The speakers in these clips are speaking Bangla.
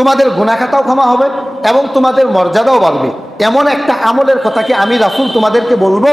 তোমাদের গুণাখাতাও ক্ষমা হবে এবং তোমাদের মর্যাদাও বাড়বে। এমন একটা আমলের কথা কি আমি রাসুল তোমাদেরকে বলব?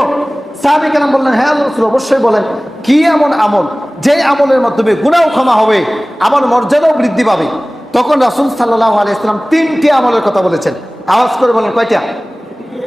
সাহাবি কেন বললেন হ্যাঁ রাসূল অবশ্যই বলেন, কি এমন আমল? যে আমলের মাধ্যমে গুণাও ক্ষমা হবে আমার মর্যাদাও বৃদ্ধি পাবে। তখন রাসুল সাল্লাহ আলাইসলাম তিনটি আমলের কথা বলেছেন। আওয়াজ করে বলেন, কয়টা?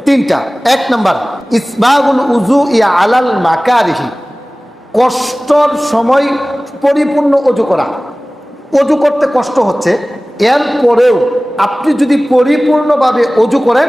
তিনটা। এক নম্বর ইসবাগুল উজু ইয়া আলাল মাকারিহি। কষ্টর সময় পরিপূর্ণ অজু করা। অজু করতে কষ্ট হচ্ছে এরপরেও আপনি যদি পরিপূর্ণভাবে অজু করেন,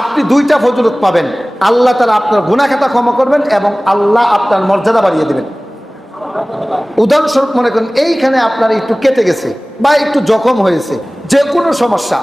আপনি দুইটা ফজলত পাবেন। আল্লাহ তালা আপনার গুণাখাতা ক্ষমা করবেন এবং আল্লাহ আপনার মর্যাদা বাড়িয়ে দেবেন। উদাহরণস্বরূপ মনে করেন, এইখানে আপনার একটু কেটে গেছে বা একটু জখম হয়েছে যে কোনো সমস্যা।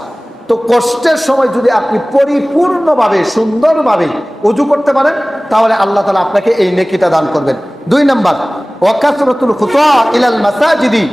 তো কষ্টের সময় যদি আপনি পরিপূর্ণভাবে, সুন্দরভাবে অজু করতে পারেন, তাহলে আল্লাহ তালা আপনাকে এই নেকিটা দান করবেন। দুই নম্বর ওয়াকাসরতুল খুতা ইলাল মাসাজিদি।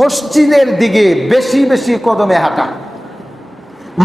মসজিদের দিকে বেশি বেশি কদমে হাঁটা।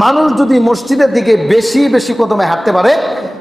মানুষ যদি মসজিদের দিকে বেশি বেশি কদমে হাঁটতে পারে,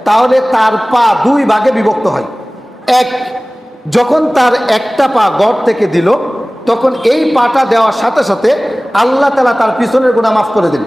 তাহলে তার পা দুই ভাগে বিভক্ত হয়। এক, যখন তার একটা পা গড় থেকে দিল, তখন এই পাটা দেওয়ার সাথে সাথে আল্লাহ তালা তার পিছনের গুণা মাফ করে দিল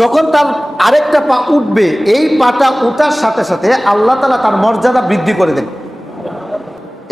যখন তার আরেকটা পা উঠবে, এই পাটা উঠার সাথে সাথে আল্লাহ তালা তার মর্যাদা বৃদ্ধি করে দেন।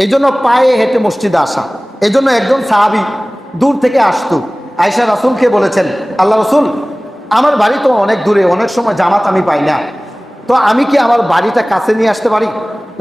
এই জন্য পায়ে হেঁটে মসজিদে আসা। এই জন্য একজন সাহাবি দূর থেকে আসতো। আয়সা রাসুলকে বলেছেন, আল্লাহ রসুল, আমার বাড়ি তো অনেক দূরে, অনেক সময় জামাত আমি পাই না। তো আমি কি আমার বাড়িটা কাছে নিয়ে আসতে পারি?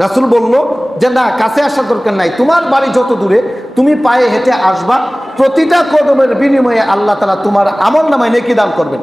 রাসুল বলল, যে না, কাছে আসার দরকার নাই। তোমার বাড়ি যত দূরে, তুমি পায়ে হেঁটে আসবা। প্রতিটা কদমের বিনিময়ে আল্লাহ তালা তোমার আমল নামায় নেকি দান করবেন।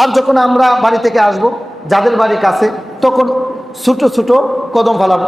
আর যখন আমরা বাড়ি থেকে আসব, যাদের বাড়ি কাছে, তখন ছোটো ছোটো কদম ফেলাবো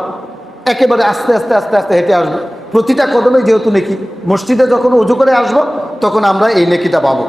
একেবারে আস্তে আস্তে আস্তে আস্তে হেঁটে আসব। প্রতিটা কদমে যেহেতু নেকি, মসজিদে যখন উজু করে আসব, তখন আমরা এই নেকিটা পাবো।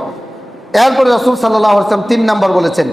এরপরে রসুল সাল্লাহ আসলাম তিন নম্বর বলেছেন,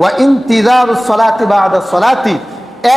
ওয়া ইন তিদার সলাতি বা আদা সলাতি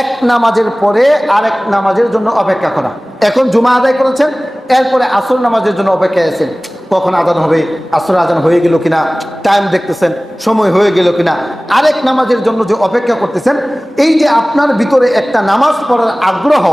এক নামাজের পরে আরেক নামাজের জন্য অপেক্ষা করা। এখন জুমা আদায় করেছেন, এরপরে আসর নামাজের জন্য অপেক্ষায় আছেন। কখন আদান হবে? আসর আদান হয়ে গেল কিনা? টাইম দেখতেছেন, সময় হয়ে গেল কিনা? আরেক নামাজের জন্য যে অপেক্ষা করতেছেন, এই যে আপনার ভিতরে একটা নামাজ পড়ার আগ্রহ,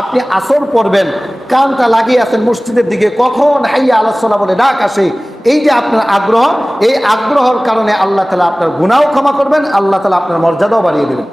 আপনি আসর পড়বেন, কানটা লাগিয়ে আছেন মসজিদের দিকে, কখন হাইয়া আলাসলা বলে ডাক আসে, এই যে আপনার আগ্রহ, এই আগ্রহর কারণে আল্লাহ তালা আপনার গুণাও ক্ষমা করবেন, আল্লাহ তালা আপনার মর্যাদাও বাড়িয়ে দেবেন।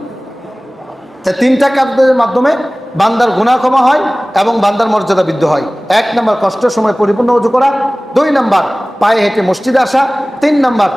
তিনটা কাজের মাধ্যমে বান্দার গুণা ক্ষমা হয় এবং বান্দার মর্যাদা বৃদ্ধি হয়। এক নম্বর কষ্টের সময় পরিপূর্ণ উজু করা। দুই নম্বর পায়ে হেঁটে মসজিদে আসা। তিন নম্বর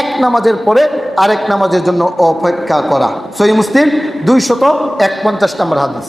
এক নামাজের পরে আরেক নামাজের জন্য অপেক্ষা করা। সই মুসলিম দুইশত এক পঞ্চাশ নম্বর হাদিস।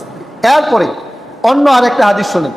এরপরে অন্য আরেকটা হাদিস শোনেন।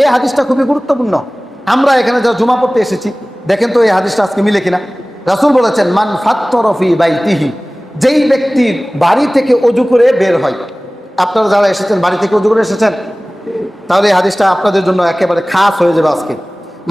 এই হাদিসটা খুবই গুরুত্বপূর্ণ। আমরা এখানে যা জমা পড়তে এসেছি, দেখেন তো এই হাদিসটা আজকে মিলে কিনা? রাসুল বলেছেন, মান ফাত্তরফি বাইতিহি যেই ব্যক্তির বাড়ি থেকে অজু করে বের হয়। আপনারা যারা এসেছেন, বাড়ি থেকে অজু করে এসেছেন, তাহলে এই হাদিসটা আপনাদের জন্য একেবারে খাস হয়ে যাবে আজকে।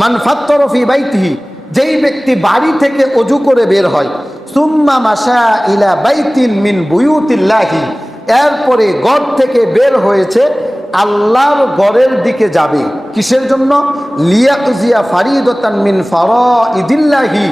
মান ফাত্তরফি বাইতিহি, যেই ব্যক্তি বাড়ি থেকে অজু করে বের হয়, সুম্মা মাসা ইলা বাইতিন মিন বুয়ুতিল্লাহি, এরপরে গড় থেকে বের হয়েছে, আল্লাহর গড়ের দিকে যাবে। কিসের জন্য? লিয়াকুজিয়া ফারিদতান মিন ফারাইদিল্লাহি,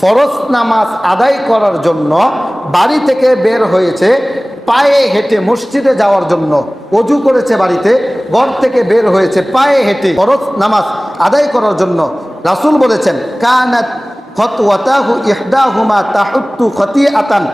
ফরজ নামাজ আদায় করার জন্য বাড়ি থেকে বের হয়েছে পায়ে হেঁটে মসজিদে যাওয়ার জন্য অজু করেছে বাড়িতে, ঘর থেকে বের হয়েছে পায়ে হেঁটে ফরজ নামাজ আদায় করার জন্য। রাসুল বলেছেন খতিআতান।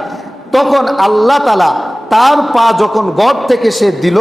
তখন আল্লাহ তালা তার পা যখন গড় থেকে সে দিল,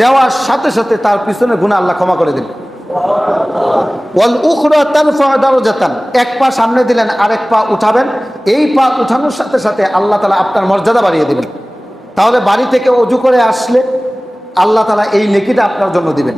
দেওয়ার সাথে সাথে তার পিছনে গুণা আল্লাহ ক্ষমা করে দিল এক পা সামনে দিলেন, আরেক পা উঠাবেন। এই পা উঠানোর সাথে সাথে আল্লাহ তালা আপনার মর্যাদা বাড়িয়ে দিবেন তাহলে বাড়ি থেকে অজু করে আসলে আল্লাহ তালা এই নেকিটা আপনার জন্য দিবেন।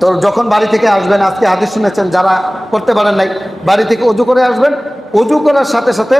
তো যখন বাড়ি থেকে আসবেন, আজকে হাদিস শুনেছেন, যারা করতে পারেন নাই, বাড়ি থেকে অজু করে আসবেন। অজু করার সাথে সাথে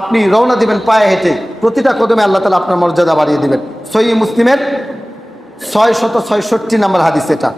আপনি রওনা দিবেন পায়ে হেঁটে। প্রতিটা কদমে আল্লাহ তালা আপনার মর্যাদা বাড়িয়ে দিবেন। সই মুসলিমের ছয় শত ছয়ষট্টি নাম্বার হাদিস এটা।